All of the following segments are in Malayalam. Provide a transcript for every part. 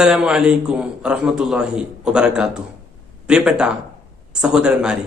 അസ്സലാമു അലൈക്കും റഹ്മത്തുല്ലാഹി വബർക്കാത്തു പ്രിയപ്പെട്ട സഹോദരന്മാരെ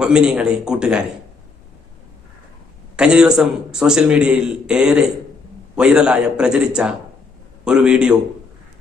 മമ്മിനിയങ്ങളെ കൂട്ടുകാരെ. കഴിഞ്ഞ ദിവസം സോഷ്യൽ മീഡിയയിൽ ഏറെ വൈറലായ പ്രചരിച്ച ഒരു വീഡിയോ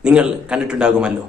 നിങ്ങൾ കണ്ടിട്ടുണ്ടാകുമല്ലോ.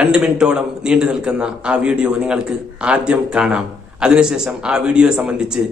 രണ്ട് മിനിറ്റോളം നീണ്ടു നിൽക്കുന്ന ആ വീഡിയോ നിങ്ങൾക്ക് ആദ്യം കാണാം. അതിനുശേഷം ആ വീഡിയോയെ സംബന്ധിച്ച്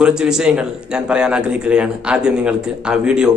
കുറച്ച് വിഷയങ്ങൾ ഞാൻ പറയാൻ ആഗ്രഹിക്കുകയാണ്. ആദ്യം നിങ്ങൾക്ക് ആ വീഡിയോ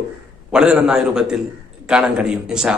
വളരെ നന്നായ രൂപത്തിൽ കാണാൻ കഴിയും ഇൻഷാ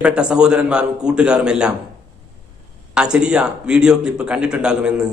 പ്രിയപ്പെട്ട സഹോദരന്മാരും കൂട്ടുകാരും എല്ലാം ആ ചെറിയ വീഡിയോ ക്ലിപ്പ് കണ്ടിട്ടുണ്ടാകുമെന്ന്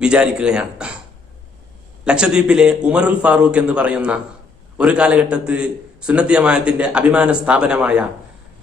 വിചാരിക്കുകയാണ്. ലക്ഷദ്വീപിലെ ഉമറുൽ ഫാറൂഖ് എന്ന് പറയുന്ന ഒരു കാലഘട്ടത്ത് സുന്നത്തിയമായത്തിന്റെ അഭിമാന സ്ഥാപനമായ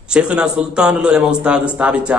ഷെയ്ഖുന സുൽത്താനുൽ ഉലമ ഉസ്താദ് സ്ഥാപിച്ച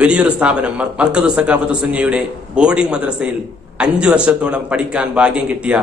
വലിയൊരു സ്ഥാപനം മർക്കദു സക്കാഫത്ത് സുന്നയുടെ ബോർഡിംഗ് മദ്രസയിൽ അഞ്ചു വർഷത്തോളം പഠിക്കാൻ ഭാഗ്യം കിട്ടിയ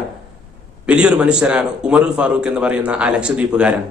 വലിയൊരു മനുഷ്യനാണ് ഉമറുൽ ഫാറൂഖ് എന്ന് പറയുന്ന ആ ലക്ഷദ്വീപുകാരൻ.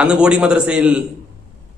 അന്ന് ബോർഡിംഗ് മദ്രസയിൽ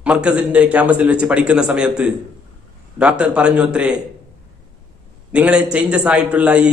മർക്കസിന്റെ ക്യാമ്പസിൽ വെച്ച് പഠിക്കുന്ന സമയത്ത് ഡോക്ടർ പറഞ്ഞു അത്രേ നിങ്ങളെ ചേഞ്ചസ് ആയിട്ടുള്ള ഈ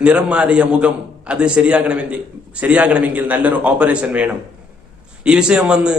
നിറം മാറിയ മുഖം അത് ശരിയാകണമെങ്കിൽ ശരിയാകണമെങ്കിൽ നല്ലൊരു ഓപ്പറേഷൻ വേണം. ഈ വിഷയം വന്ന്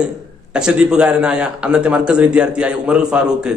ലക്ഷദ്വീപുകാരനായ അന്നത്തെ മർക്കസ് വിദ്യാർത്ഥിയായ ഉമറുൽ ഫാറൂഖ്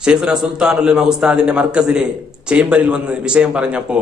ഷെയ്ഖുന സുൽത്താനുൽ ഉസ്താദിന്റെ മർക്കസിലെ ചേംബറിൽ വന്ന് വിഷയം പറഞ്ഞപ്പോ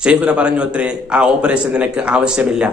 ഷെയ്ഖുന പറഞ്ഞു അത്രേ ആ ഓപ്പറേഷൻ നിനക്ക് ആവശ്യമില്ല.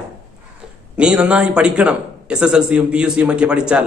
നീ നന്നായി പഠിക്കണം. എസ് എസ് എൽ സിയും പി യു സിയും ഒക്കെ പഠിച്ചാൽ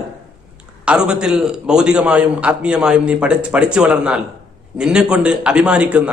അറുപത്തിൽ ഭൗതികമായും ആത്മീയമായും നീ പഠി പഠിച്ചു വളർന്നാൽ നിന്നെ കൊണ്ട് അഭിമാനിക്കുന്ന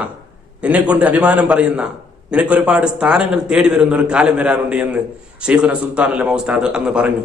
നിന്നെ കൊണ്ട് അഭിമാനം പറയുന്ന നിനക്കൊരുപാട് സ്ഥാനങ്ങൾ തേടി വരുന്ന ഒരു കാലം വരാനുണ്ട് എന്ന് ഷെയ്ഖുന സുൽത്താനുൽ ഉസ്താദ് അന്ന് പറഞ്ഞു.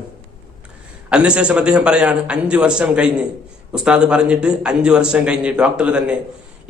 അതിനുശേഷം അദ്ദേഹം പറയാണ് അഞ്ചു വർഷം കഴിഞ്ഞ്. ഉസ്താദ് പറഞ്ഞിട്ട് അഞ്ചു വർഷം കഴിഞ്ഞ് ഡോക്ടർ തന്നെ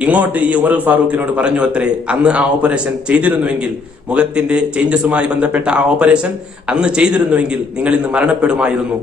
ഇങ്ങോട്ട് ഈ ഉമറുൽ ഫാറൂഖിനോട് പറഞ്ഞു അത്രേ. അന്ന് ആ ഓപ്പറേഷൻ ചെയ്തിരുന്നുവെങ്കിൽ മുഖത്തിന്റെ ചേഞ്ചസുമായി ബന്ധപ്പെട്ട ആ ഓപ്പറേഷൻ അന്ന് ചെയ്തിരുന്നുവെങ്കിൽ നിങ്ങൾ ഇന്ന് മരണപ്പെടുമായിരുന്നു.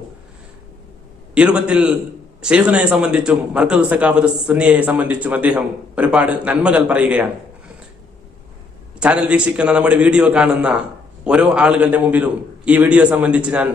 ഇരുപത്തിൽ രൂപത്തിൽ ഷെയ്ഖിനെ സംബന്ധിച്ചും മർക്കസ് സക്കാഫത്ത് സുന്നിയെ സംബന്ധിച്ചും അദ്ദേഹം ഒരുപാട് നന്മകൾ പറയുകയാണ്. ചാനൽ വീക്ഷിക്കുന്ന നമ്മുടെ വീഡിയോ കാണുന്ന ഓരോ ആളുകളുടെ മുമ്പിലും ഈ വീഡിയോ സംബന്ധിച്ച് ഞാൻ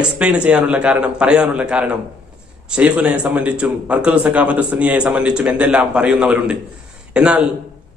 എക്സ്പ്ലെയിൻ ചെയ്യാനുള്ള കാരണം പറയാനുള്ള കാരണം ഷെയ്ഖുനെ സംബന്ധിച്ചും മർക്കസ് സക്കാഫത്ത് സുനിയെ സംബന്ധിച്ചും എന്തെല്ലാം പറയുന്നവരുണ്ട്. എന്നാൽ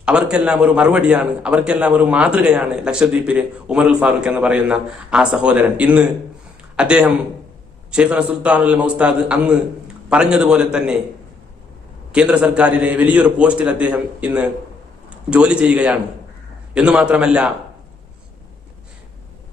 അവർക്കെല്ലാം ഒരു മറുപടിയാണ് അവർക്കെല്ലാം ഒരു മാതൃകയാണ് ലക്ഷദ്വീപിലെ ഉമറുൽ ഫാറൂഖ് എന്ന് പറയുന്ന ആ സഹോദരൻ. ഇന്ന് അദ്ദേഹം ഷെയ്ഖുന സുൽത്താനുൽ മൗസ്താദ് അന്ന് പറഞ്ഞതുപോലെ തന്നെ കേന്ദ്ര സർക്കാരിലെ വലിയൊരു പോസ്റ്റിൽ അദ്ദേഹം ഇന്ന് ജോലി ചെയ്യുകയാണ്. എന്ന് മാത്രമല്ല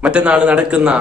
മറ്റന്നാൾ നടക്കുന്ന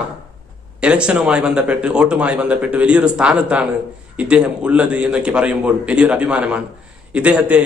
ഇലക്ഷനുമായി ബന്ധപ്പെട്ട് വോട്ടുമായി ബന്ധപ്പെട്ട് വലിയൊരു സ്ഥാനത്താണ് ഇദ്ദേഹം ഉള്ളത് എന്നൊക്കെ പറയുമ്പോൾ വലിയൊരു അഭിമാനമാണ്. ഇദ്ദേഹത്തെ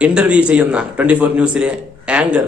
ഇന്റർവ്യൂ ചെയ്യുന്ന ട്വന്റി ഫോർ ന്യൂസിലെ ആങ്കർ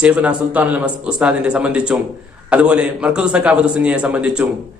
ഷെയ്ഫുന സുൽത്താൻ ഉസ്താദിനെ സംബന്ധിച്ചും അതുപോലെ മർക്കസ് സക്കാഫത്ത് സുന്നിയെ സംബന്ധിച്ചും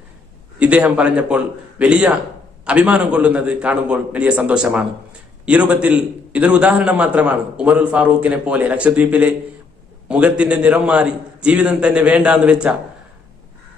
ഇദ്ദേഹം പറഞ്ഞപ്പോൾ വലിയ അഭിമാനം കൊള്ളുന്നത് കാണുമ്പോൾ വലിയ സന്തോഷമാണ്. ഈ രൂപത്തിൽ ഇതൊരു ഉദാഹരണം മാത്രമാണ്. ഉമറുൽ ഫാറൂഖിനെ പോലെ ലക്ഷദ്വീപിലെ മുഖത്തിന്റെ നിറം മാറി ജീവിതം തന്നെ വേണ്ടാന്ന് വെച്ച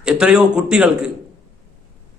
എത്രയോ കുട്ടികൾക്ക്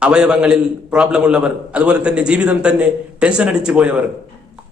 അവയവങ്ങളിൽ പ്രോബ്ലം ഉള്ളവർ അതുപോലെ തന്നെ ജീവിതം തന്നെ ടെൻഷൻ അടിച്ചു പോയവർ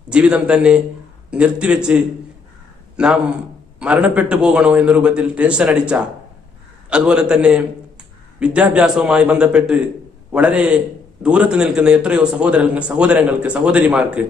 ജീവിതം തന്നെ നിർത്തിവെച്ച് നാം മരണപ്പെട്ടു പോകണോ എന്ന രൂപത്തിൽ ടെൻഷൻ അടിച്ച അതുപോലെ തന്നെ വിദ്യാഭ്യാസവുമായി ബന്ധപ്പെട്ട് വളരെ ദൂരത്ത് നിൽക്കുന്ന എത്രയോ സഹോദര സഹോദരങ്ങൾക്ക് സഹോദരിമാർക്ക്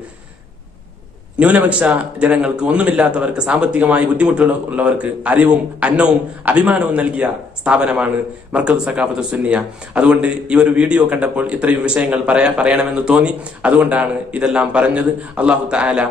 ന്യൂനപക്ഷ ജനങ്ങൾക്ക് ഒന്നുമില്ലാത്തവർക്ക് സാമ്പത്തികമായി ബുദ്ധിമുട്ടുള്ളവർക്ക് അറിവും അന്നവും അഭിമാനവും നൽകിയ സ്ഥാപനമാണ് മർക്കസ് സക്കാഫത്ത് സുന്നിയ. അതുകൊണ്ട് ഈ ഒരു വീഡിയോ കണ്ടപ്പോൾ ഇത്രയും വിഷയങ്ങൾ പറയാ പറയണമെന്ന് തോന്നി. അതുകൊണ്ടാണ് ഇതെല്ലാം പറഞ്ഞത്. അള്ളാഹു താല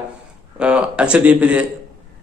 അക്ഷദ്വീപിലെ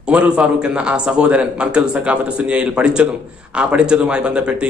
ഉമറുൽ ഫാറൂഖ് എന്ന ആ സഹോദരൻ മർക്കസ് സക്കാഫത്ത് സുന്നിയയിൽ പഠിച്ചതും ആ പഠിച്ചതുമായി ബന്ധപ്പെട്ട്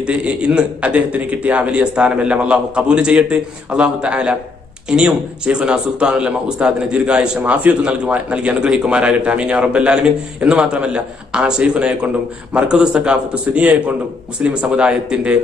ഇന്ന് അദ്ദേഹത്തിന് കിട്ടിയ ആ വലിയ സ്ഥാനമെല്ലാം അള്ളാഹു കബൂൽ ചെയ്യട്ടെ. അള്ളാഹു താല ഇനിയും ഷെയ്ഖുന സുൽത്താനുല്ലമ ഉസ്താദിന് ദീർഘായുഷം നൽകുമാ നൽകി അനുഗ്രഹിക്കുമാരാകട്ടെ അമീൻ യാ റബ്ബല്ലാലമീൻ എന്ന് മാത്രമല്ല ആ ഷെയ്ഖുനയെ കൊണ്ടും മർക്കദു സക്കാഫത്ത് സുനിയെ കൊണ്ടും മുസ്ലിം സമുദായത്തിന്റെ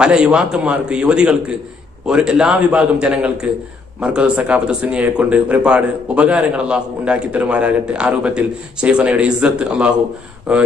പല യുവാക്കന്മാർക്ക് യുവതികൾക്ക് ഒരു എല്ലാ വിഭാഗം ജനങ്ങൾക്ക് മർക്കദു സക്കാഫത്ത് സുനിയെ കൊണ്ട് ഒരുപാട് ഉപകാരങ്ങൾ അള്ളാഹു ഉണ്ടാക്കി തരുമാരാകട്ടെ ആ രൂപത്തിൽ ഷെയ്ഖുനയുടെ ഇസ്സത്ത് അള്ളാഹു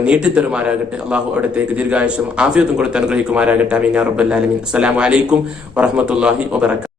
നീട്ടിത്തരുമാരാകട്ടെ അള്ളാഹു അവിടത്തേക്ക് ദീർഘായുഷം ആഫിയത്തും കൊടുത്ത് അനുഗ്രഹിക്കുമാരാകട്ടെ അമീൻ റബ്ബല്ലാലമീൻ അസ്സലാമു അലൈക്കും വറഹ്മത്തുള്ളാഹി വബറകാതുഹു